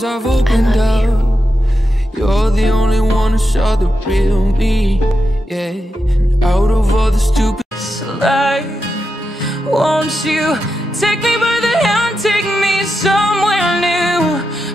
times I've opened up. You're the only one who saw the real me. Yeah, and out of all the stupid life, won't you take me by the hand, take me somewhere new?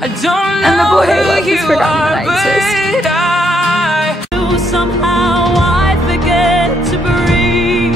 I don't and know who love you are, but I somehow I forget to breathe.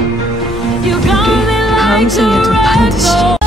You got me like a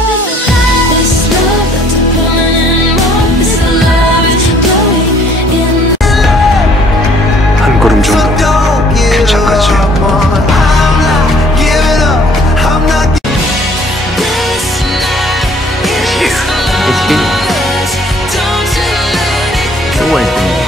away from you.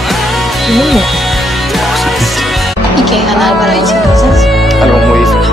No. ¿Y qué ganar para ellos entonces? Algo muy diferente.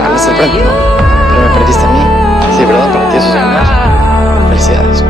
Pero me perdiste a mí. Sí. Para ti eso es ganar. Felicidades.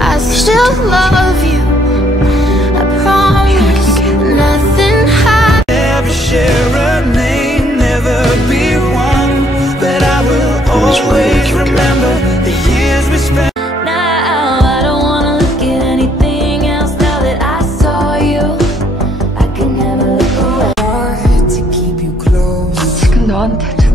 I I still love will always remember the years we spent. Now I don't wanna look at anything else now that I saw you. I can never look away. To keep you close.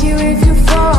지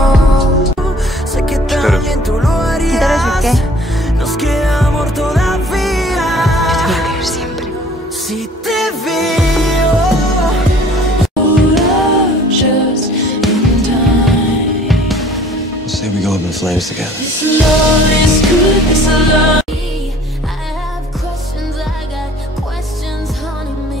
flames together. This love is good. This love. I have questions. I got questions haunting me.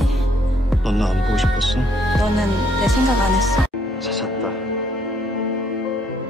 넌나안 보고 싶었어? 너는 내 생각 안 했어? 찾았다.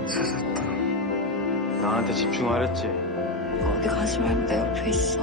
찾았다. 나한테 집중하랬지. 어디 가지 말고 내 옆에 있어.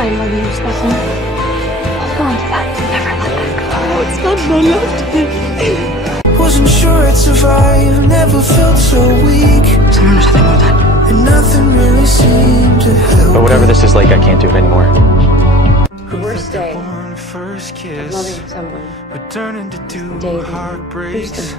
I love you, Stephanie. Hold on to that. Never let that go. It's not my love. Wasn't sure I'd survive. Never felt so weak. Solo nos hacemos daño. And nothing really seemed to help. But whatever this is like, I can't do it anymore. The worst day On first of kiss. loving someone Would turn into two Dating. heartbreaks. Who's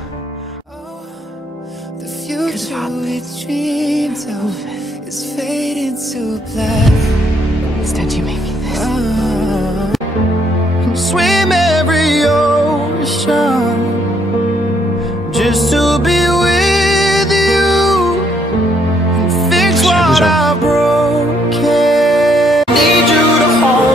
The future we dreamed of is fading to black. Instead, you make me this. Oh.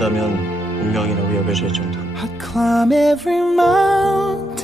믿는다면 운명이라고 여겨질 정도. I'd climb every mountain